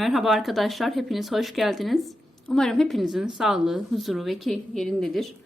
Merhaba arkadaşlar, hepiniz hoş geldiniz. Umarım hepinizin sağlığı, huzuru ve keyfi yerindedir.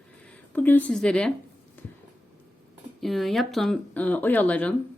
Bugün sizlere e, yaptığım e, oyaların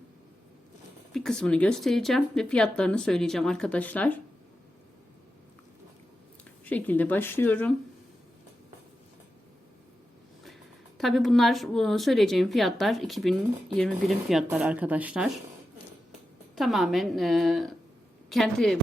bir kısmını göstereceğim ve fiyatlarını söyleyeceğim arkadaşlar. Şu şekilde başlıyorum. Tabi bunlar bu söyleyeceğim fiyatlar 2021'in fiyatları arkadaşlar. Tamamen e, kendi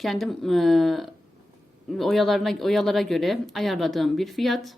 kendim e, oyalarına oyalara göre ayarladığım bir fiyat.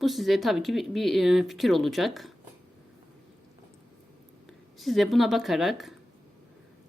Bu size tabii ki bir, bir e, fikir olacak. Siz de buna bakarak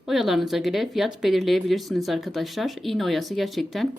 oyalarınıza göre fiyat belirleyebilirsiniz arkadaşlar. İğne oyası gerçekten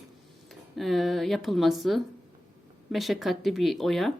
e, yapılması meşakkatli bir oya.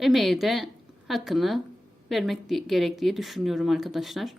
Emeğe de hakkını vermek gerek diye düşünüyorum arkadaşlar.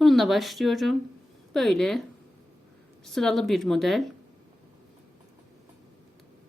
Bununla başlıyorum. Böyle sıralı bir model.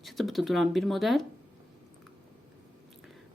Çıtı pıtı duran bir model.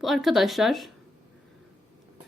Bu arkadaşlar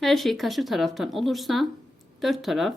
her şey karşı taraftan olursa dört taraf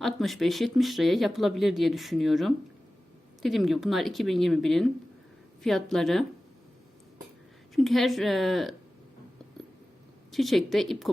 65-70 liraya yapılabilir diye düşünüyorum. Dediğim gibi bunlar 2021'in fiyatları. Çünkü her e, çiçekte ip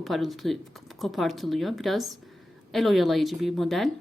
kopartılıyor. Biraz el oyalayıcı bir model.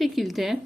Şekilde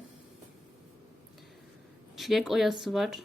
çilek oyası var.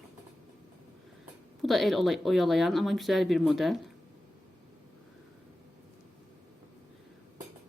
Bu da el oyalayan ama güzel bir model.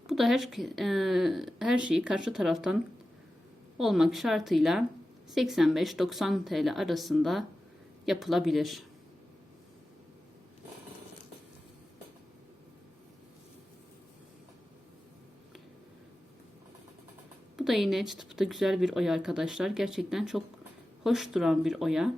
Bu da her e, her şeyi karşı taraftan olmak şartıyla 85-90 TL arasında yapılabilir. Bu da yine çıtı güzel bir oya arkadaşlar. Gerçekten çok hoş duran bir oya.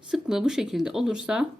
Sıklığı bu şekilde olursa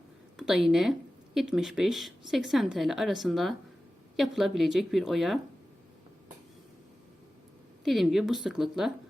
bu da yine 75-80 TL arasında yapılabilecek bir oya. Dediğim gibi bu sıklıkla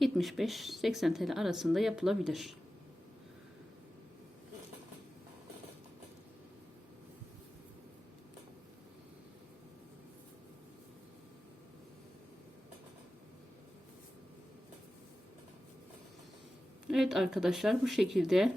75-80 TL arasında yapılabilir. Evet arkadaşlar bu şekilde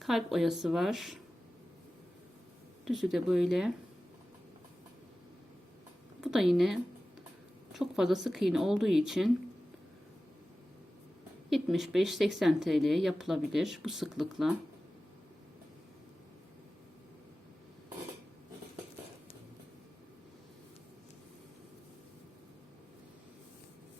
kalp oyası var. Düzü de böyle. Bu da yine çok fazla sık iğne olduğu için 75-80 TL'ye yapılabilir bu sıklıkla.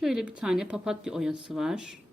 Şöyle bir tane papatya oyası var.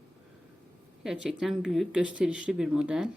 Gerçekten büyük, gösterişli bir model.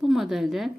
Bu modelde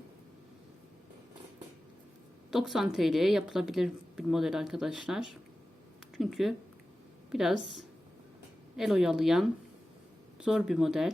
90 TL'ye yapılabilir bir model arkadaşlar. Çünkü biraz el oyalayan zor bir model.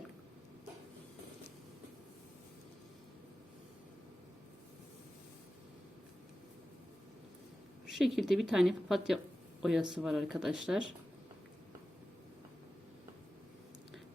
Şekilde bir tane papatya oyası var arkadaşlar.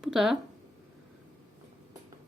Bu da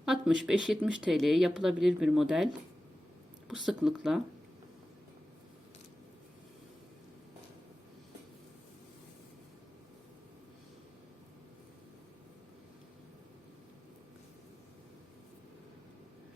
65-70 TL'ye yapılabilir bir model. Bu sıklıkla.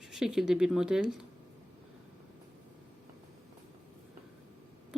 Şu şekilde bir model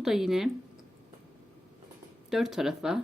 Bu da yine dört tarafa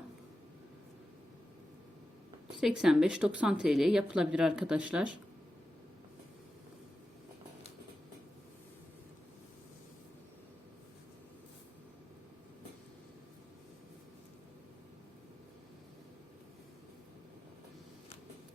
85-90 TL yapılabilir arkadaşlar.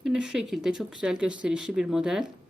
Yine şu şekilde çok güzel gösterişli bir model.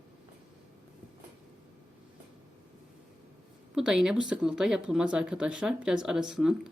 Bu da yine bu sıklıkta yapılmaz arkadaşlar. Biraz arasının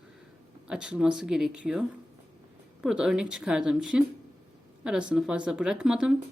açılması gerekiyor. Burada örnek çıkardığım için arasını fazla bırakmadım.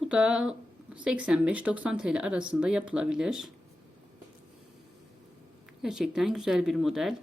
Bu da 85-90 TL arasında yapılabilir. Gerçekten güzel bir model.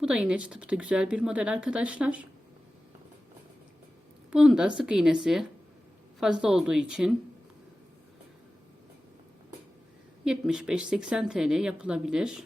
Bu da yine çıtı güzel bir model arkadaşlar. Bunun da sık iğnesi fazla olduğu için 75-80 TL yapılabilir.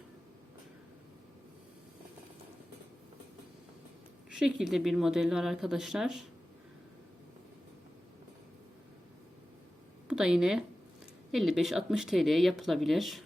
Şu şekilde bir model var arkadaşlar. Bu da yine 55-60 TL'ye yapılabilir.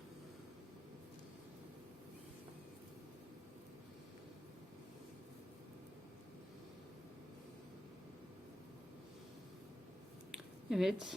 Evet.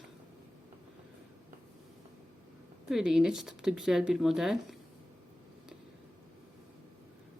Böyle yine çıtıpta güzel bir model.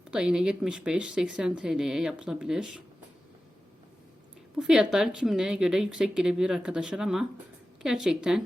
Bu da yine 75-80 TL'ye yapılabilir. Bu fiyatlar kimine göre yüksek gelebilir arkadaşlar ama gerçekten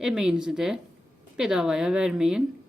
emeğinizi de bedavaya vermeyin.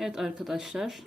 Evet arkadaşlar.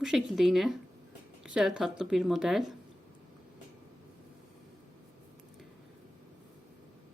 Bu şekilde yine güzel tatlı bir model.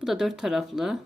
Bu da dört taraflı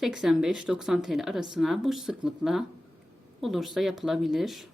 85-90 TL arasına bu sıklıkla olursa yapılabilir.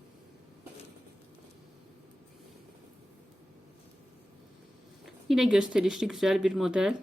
Yine gösterişli güzel bir model.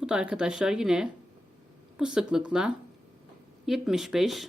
Bu da arkadaşlar yine bu sıklıkla 75-80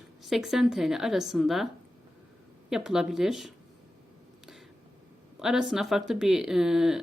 TL arasında yapılabilir. Arasına farklı bir e,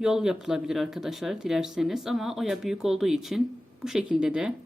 yol yapılabilir arkadaşlar dilerseniz ama oya büyük olduğu için bu şekilde de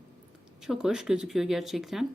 çok hoş gözüküyor gerçekten.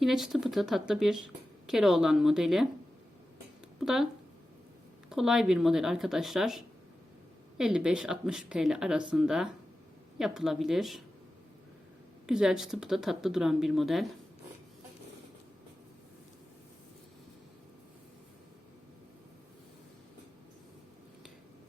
Yine çıtı pıtı tatlı bir kere olan modeli. Bu da kolay bir model arkadaşlar. 55-60 TL arasında yapılabilir. Güzel çıtı pıtı tatlı duran bir model.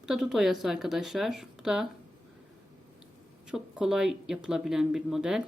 Bu da dut oyası arkadaşlar. Bu da çok kolay yapılabilen bir model.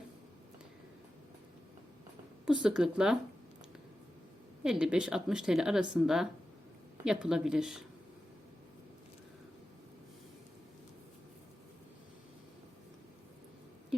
Bu sıklıkla 55-60 TL arasında yapılabilir.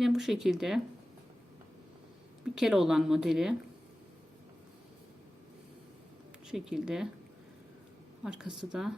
Yine bu şekilde bir kere olan modeli. Bu şekilde. Arkası da.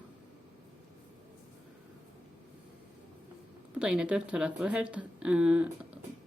Bu da yine dört taraflı. Her e,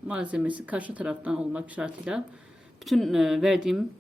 malzemesi karşı taraftan olmak şartıyla bütün e, verdiğim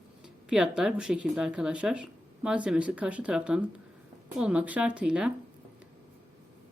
fiyatlar bu şekilde arkadaşlar. Malzemesi karşı taraftan olmak şartıyla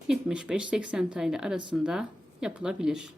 75-80 TL arasında yapılabilir.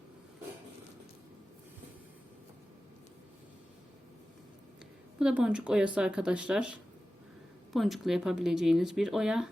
Da boncuk oyası arkadaşlar. Boncukla yapabileceğiniz bir oya.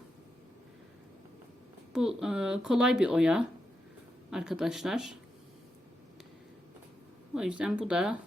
Bu e, kolay bir oya arkadaşlar. O yüzden bu da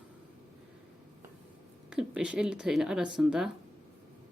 45-50 TL arasında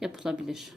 yapılabilir.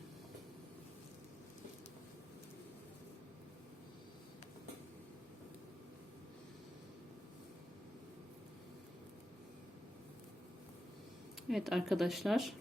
Evet arkadaşlar.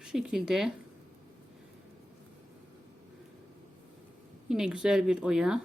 Şu şekilde yine güzel bir oya.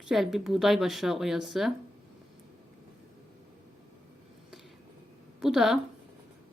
Güzel bir buğday başağı oyası. Bu da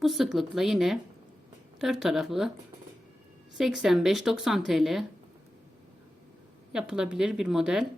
bu sıklıkla yine dört tarafı 85-90 TL yapılabilir bir model.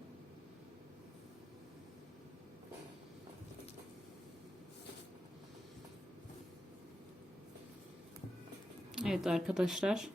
Evet arkadaşlar.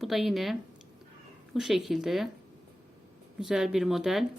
Bu da yine bu şekilde güzel bir model.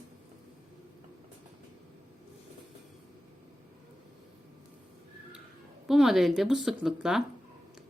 Modelde bu sıklıkla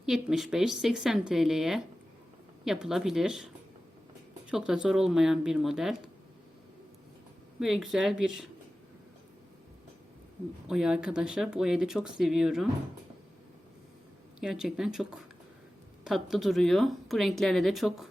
75-80 TL'ye yapılabilir. Çok da zor olmayan bir model. Böyle güzel bir oya arkadaşlar. Bu oyayı da çok seviyorum. Gerçekten çok tatlı duruyor. Bu renklerle de çok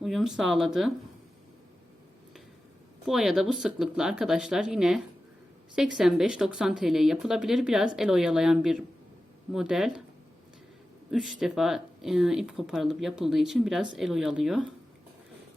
uyum sağladı. Bu oya da bu sıklıkla arkadaşlar yine 85-90 TL yapılabilir. Biraz el oyalayan bir model. 3 defa e, ip koparılıp yapıldığı için biraz el oyalıyor.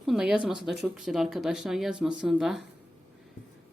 Bununla yazması da çok güzel arkadaşlar. Yazmasını da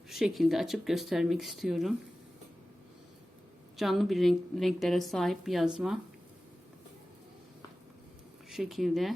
şu şekilde açıp göstermek istiyorum. Canlı bir renk, renklere sahip bir yazma. Şu şekilde.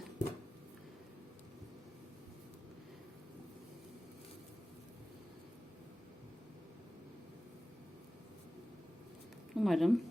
Umarım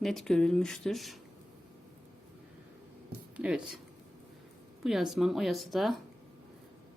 net görülmüştür. Evet. Bu yazmanın oyası da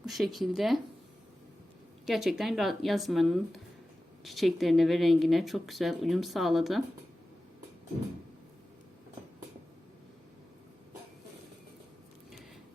bu şekilde. Gerçekten yazmanın çiçeklerine ve rengine çok güzel uyum sağladı.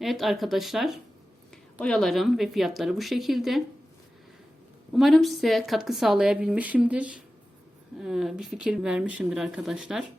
Evet arkadaşlar. Oyalarım ve fiyatları bu şekilde. Umarım size katkı sağlayabilmişimdir. Ee, bir fikir vermişimdir arkadaşlar.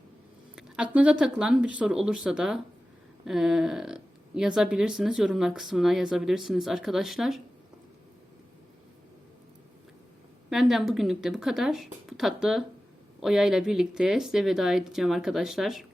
Aklınıza takılan bir soru olursa da e, yazabilirsiniz. Yorumlar kısmına yazabilirsiniz arkadaşlar. Benden bugünlük de bu kadar. Bu tatlı oya ile birlikte size veda edeceğim arkadaşlar.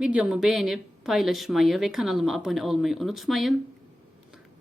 Videomu beğenip paylaşmayı ve kanalıma abone olmayı unutmayın.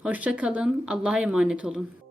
Hoşça kalın. Allah'a emanet olun.